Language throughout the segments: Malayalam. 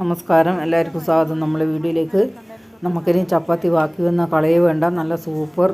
നമസ്കാരം. എല്ലാവർക്കും സ്വാഗതം. നമ്മളെ വീഡിയോയിലേക്ക് നമുക്കിനി ചപ്പാത്തി ബാക്കി വന്ന കളയെ വേണ്ട. നല്ല സൂപ്പർ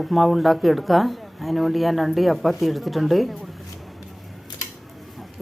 ഉപ്മാവ് ഉണ്ടാക്കിയെടുക്കാം. അതിനുവേണ്ടി ഞാൻ രണ്ട് ചപ്പാത്തി എടുത്തിട്ടുണ്ട്.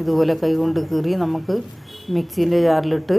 ഇതുപോലെ കൈകൊണ്ട് കീറി നമുക്ക് മിക്സീന്റെ ജാറിലിട്ട്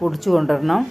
പൊടിച്ചു കൊണ്ടുവരണം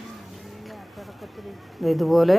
ഇതുപോലെ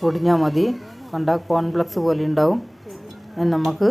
പൊടിഞ്ഞാൽ മതി. കണ്ട കോൺഫ്ലക്സ് പോലെ ഉണ്ടാവും. നമുക്ക്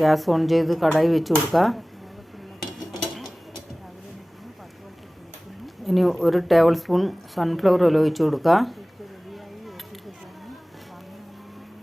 ഗ്യാസ് ഓൺ ചെയ്ത് കടായി വെച്ച് കൊടുക്കാം. ഇനി ഒരു ടേബിൾ സ്പൂൺ സൺഫ്ലവർ ഓയിൽ ഒഴിച്ച് കൊടുക്കുക.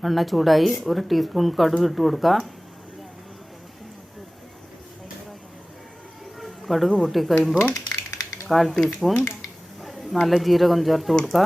എണ്ണ ചൂടായി ഒരു ടീസ്പൂൺ കടുക് ഇട്ട് കൊടുക്കുക. കടുക് പൊട്ടിക്കഴിയുമ്പോൾ കാൽ ടീസ്പൂൺ നല്ല ജീരകം ചേർത്ത് കൊടുക്കുക.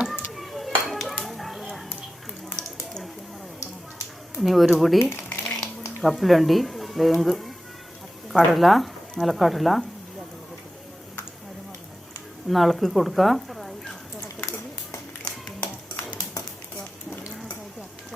ഇനി ഒരു പൊടി കപ്പിലണ്ടി വേങ്ക് കടല നിലക്കടല ഒന്ന് ഇളക്കി കൊടുക്കുക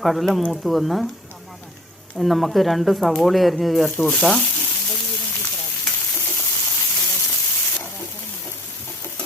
കടല മൂത്ത് വന്ന് നമുക്ക് രണ്ട് സവോള അരിഞ്ഞ് ചേർത്ത് കൊടുക്കാം.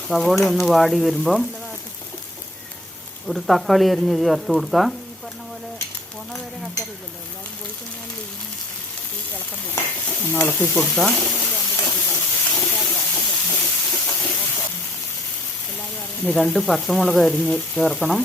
സവോള ഒന്ന് വാടി വരുമ്പം ഒരു തക്കാളി അരിഞ്ഞ് ചേർത്ത് കൊടുക്കുക ഒന്ന് ഇളക്കി കൊടുക്കുക ഇനി രണ്ട് പച്ചമുളക് അരിഞ്ഞ് ചേർക്കണം.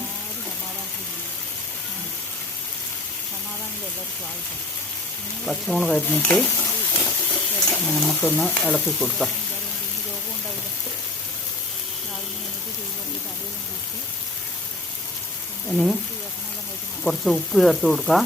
പച്ചമുളക് അരിഞ്ഞിട്ട് നമുക്കൊന്ന് ഇളക്കി കൊടുക്കാം. ഇനി കുറച്ച് ഉപ്പ് ചേർത്ത് കൊടുക്കാം.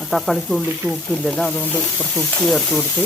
ആ തക്കാളിക്ക് ഉള്ളിക്ക് ഉപ്പില്ലല്ലോ അതുകൊണ്ട് കുറച്ച് ഉപ്പ് ചേർത്ത് കൊടുത്ത്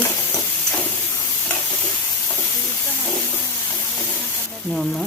ഇനി ഒന്ന്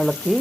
ഇളക്കി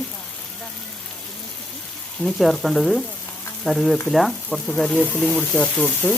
ഇനി ചേർക്കേണ്ടത് കറിവേപ്പില. കുറച്ച് കറിവേപ്പിലയും കൂടി ചേർത്ത് കൊടുത്ത്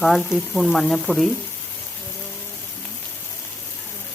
കാൽ ടീസ്പൂൺ മഞ്ഞൾപ്പൊടി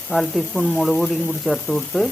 കാൽ ടീസ്പൂൺ മുളക് പൊടിയും കൂടി ചേർത്ത് കൊടുത്ത്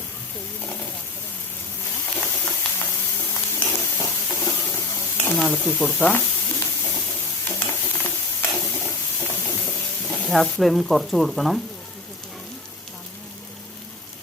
ഒന്ന് ഇളക്കി കൊടുക്കാം. ഗ്യാസ് ഫ്ലെയിം കുറച്ച് കൊടുക്കണം.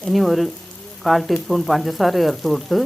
ഇനി ഒരു കാൽ ടീസ്പൂൺ പഞ്ചസാര ചേർത്ത് കൊടുത്ത്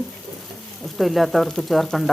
ഇഷ്ടമില്ലാത്തവർക്ക് ചേർക്കണ്ട.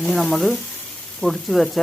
ഇനി നമ്മൾ പൊടിച്ച് വെച്ച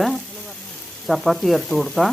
ചപ്പാത്തി ചേർത്ത് കൊടുക്കാം.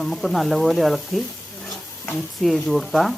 നമുക്ക് നല്ലപോലെ ഇളക്കി മിക്സ് ചെയ്ത് കൊടുക്കാം.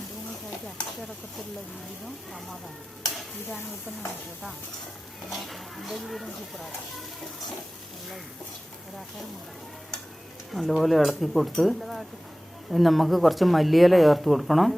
നല്ലപോലെ ഇളക്കി കൊടുത്ത് നമുക്ക് കുറച്ച് മല്ലിയില ചേർത്ത് കൊടുക്കണം.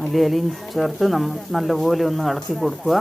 മല്ലിയിലയും ചേർത്ത് നമ്മൾ നല്ലപോലെ ഒന്ന് ഇളക്കി കൊടുക്കുക.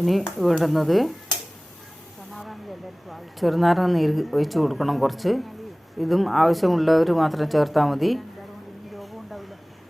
ഇനി വേണ്ടുന്നത് ചെറുനാരങ്ങ നീര് ഒഴിച്ച് കൊടുക്കണം കുറച്ച്. ഇതും ആവശ്യമുള്ളവർ മാത്രം ചേർത്താൽ മതി.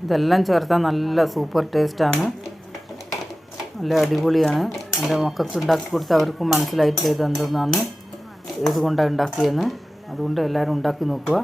ഇതെല്ലാം ചേർത്താൽ നല്ല സൂപ്പർ ടേസ്റ്റാണ്. നല്ല അടിപൊളിയാണ്. എന്റെ മക്കൾക്ക് ഉണ്ടാക്കി കൊടുത്ത് അവർക്ക് മനസ്സിലായിട്ടില്ല ഇത് എന്തെന്നാണ് ഏതുകൊണ്ടാണ് ഉണ്ടാക്കിയെന്ന് അതുകൊണ്ട് എല്ലാവരും ഉണ്ടാക്കി നോക്കുക.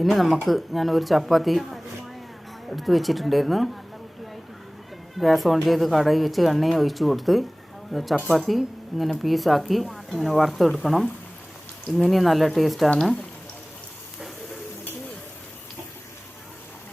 ഇനി നമുക്ക് ഞാൻ ഒരു ചപ്പാത്തി എടുത്ത് വെച്ചിട്ടുണ്ടായിരുന്നു. ഗ്യാസ് ഓൺ ചെയ്ത് കടയിൽ വെച്ച് എണ്ണയും ഒഴിച്ചു കൊടുത്ത് ചപ്പാത്തി ഇങ്ങനെ പീസാക്കി ഇങ്ങനെ വറുത്തെടുക്കണം. ഇങ്ങനെയും നല്ല ടേസ്റ്റാണ്.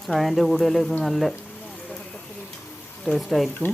ചായന്റെ കൂടെ ഇത് നല്ല ടേസ്റ്റായിരിക്കും.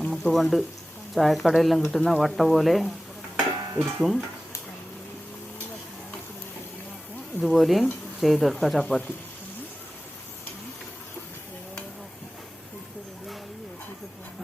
നമുക്ക് പണ്ട് ചായക്കടയിലെല്ലാം കിട്ടുന്ന വട്ട പോലെ ഇരിക്കും. ഇതുപോലെയും ചെയ്തെടുക്കാം ചപ്പാത്തി.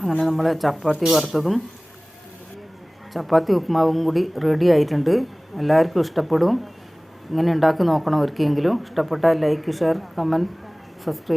അങ്ങനെ നമ്മൾ ചപ്പാത്തി വറുത്തതും ചപ്പാത്തി ഉപ്മാവും കൂടി റെഡി ആയിട്ടുണ്ട്. എല്ലാവർക്കും ഇഷ്ടപ്പെടും. ഇങ്ങനെ ഉണ്ടാക്കി നോക്കണം ഒരിക്കലെങ്കിലും. ഇഷ്ടപ്പെട്ടാൽ ലൈക്ക് ഷെയർ കമന്റ് സബ്സ്ക്രൈബ്